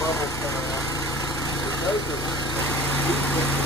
bubbles coming out.